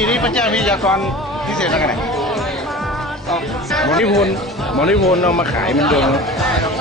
ทีนี้พระเจ้าวิทยากรพิเศษแล้วกันไหนหมอนิพนธ์หมอนิพนธ์เอามาขายเหมันเดิมครับ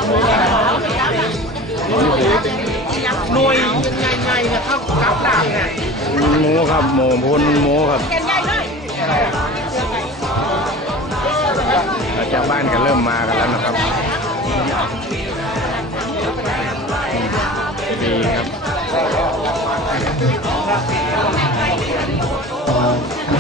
หมอนิพนธ์หน่วยยังไงๆนะครับกับดาบเนี่ยโมครับโมพลโมครับชาวบ้านก็เริ่มมากันแล้วนะครับดีครับ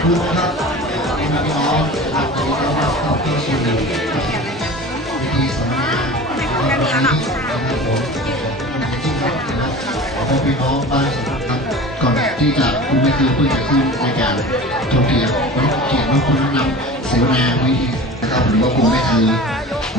พี่น้องครับขอต้อนรับเข้าสู่วิธีสัมมนาครับผมขอพี่น้องบ้านก่อนที่จะคุณไม่คือเพื่อจะขึ้นในการถกเถียงวันเขียนว่าคุณนำเสวนาวิธีนะครับหรือว่าคุณไม่คือ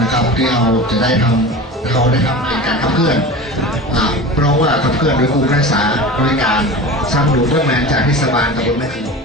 นะครับที่เราจะได้ทำเขาได้ทำเป็นการขับเคลื่อนเพราะว่าขับเคลื่อนโดยกลุ่มนักศึกษาบริการสนับสนุนเรื่องงานจากเทศบาลตำบลแม่คือ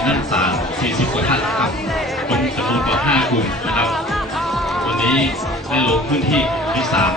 มีนักศึกษา 40 กว่าท่านนะครับเป็นจำนวนกว่า 5 กลุ่มนะครับ วันนี้ได้ลงพื้นที่ที่สาม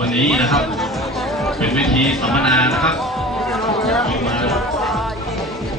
วันนี้นะครับ เป็นเวทีสัมมนานะครับเอามา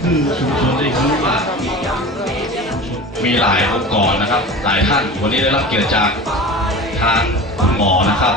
คือชุมชนได้รู้ว่ามีหลายองค์กรนะครับ หลายท่าน วันนี้ได้รับเกียรติจากทางคุณหมอนะครับ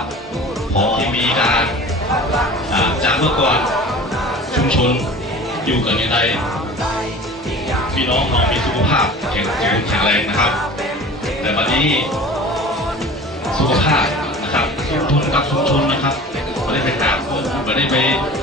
ขอที่มีการจากเมื่อก่อนชุมชน อยู่กันในใดพี่น้องเรามีสุขภาพแข็งแรงแข็งแรงนะครับ แต่วันนี้สุขภาพนะครับชุมชนกับชุมชนนะครับไม่ได้ไปหาคนไม่ได้ไป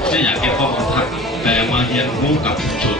ไม่อยากเก็บข้อมูลทักแต่มาเรียนรู้กับชุมชน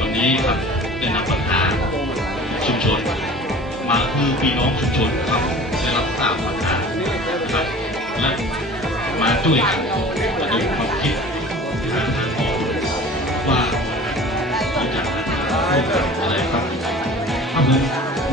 วันนี้ครับได้นำปัญหาชุมชน มาคือพี่น้องชุมชนครับได้รับทราบปัญหาครับและมาด้วยกัน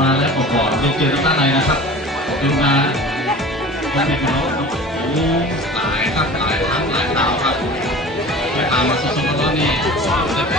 มาและก็ก่อนเรียนเจอด้านในนะครับจนมาวันนี้เราโอ้หลายครับหลายครั้งหลายคราวครับไปตามมาสดๆร้อนๆนี่จะไป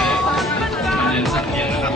มาเรียนสักเรียนนะครับ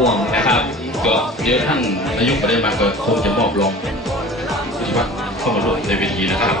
ห่วงนะครับ ก็เดี๋ยวท่านนายกประเด็นมาก็คงจะมอบรองผู้ที่ว่าเข้ามาร่วมในเวทีนะครับ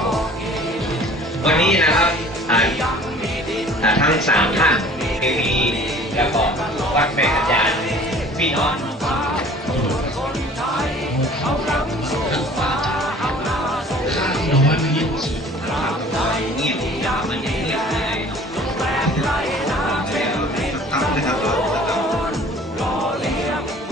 วันนี้นะครับทั้งสามท่านมีแล้วก็วัดแม่อาจารย์พี่น้อง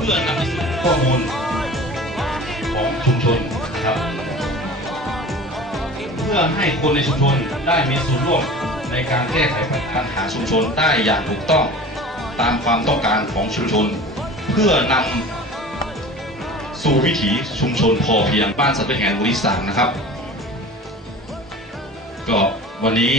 พื่อนำไปสู่ข้อมูลของชุมชนนะครับ เพื่อให้คนในชุมชนได้มีส่วนร่วมในการแก้ไขปัญหาชุมชนได้อย่างถูกต้องตามความต้องการของชุมชน เพื่อนำสู่วิถีชุมชนพอเพียงบ้านสัตว์แห่งหมู่ที่สามนะครับ ก็วันนี้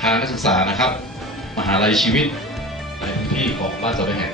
ทางนักศึกษานะครับ มหาลัยชีวิตในพื้นที่ของบ้านสัตว์แห่ง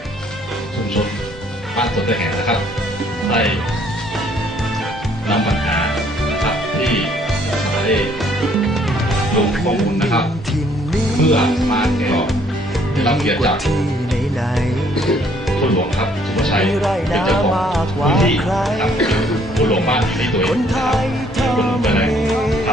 ชุมชน บ้านสัตว์แห่งนะครับ ได้นำปัญหานะครับที่นักศึกษาได้ลงข้อมูลนะครับ เพื่อมาแก้ได้รับเกียรติจากคนหลวงครับสุภชัยเป็นเจ้าของพื้นที่ครับคนหลวงบ้านในตัวเองนะครับคนก็เลยท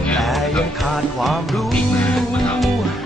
ำงานนะครับขาดความรู้อีกมามาท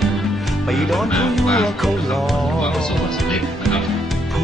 ำไปโดนมาผู้ว่าว่าเขาหลอว่าก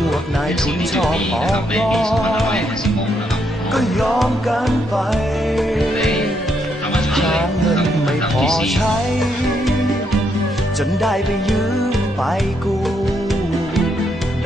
พวกนายทุสิ่งนชอบออกร้อน2556นะครับก็ยอมกันไปหาเงินไม่พอใช้ จนได้ไปยืมไปกู้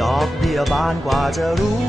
ดอกเบี้ยบานกว่าจะรู้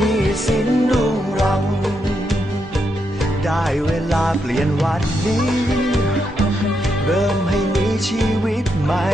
นี่สินรุงรัง ได้เวลาเปลี่ยนวันนี้ เริ่มให้มีชีวิตใหม่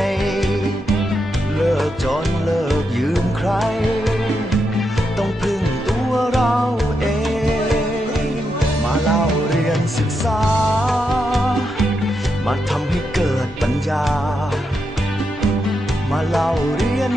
ม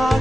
า